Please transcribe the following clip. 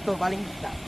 foto paling tak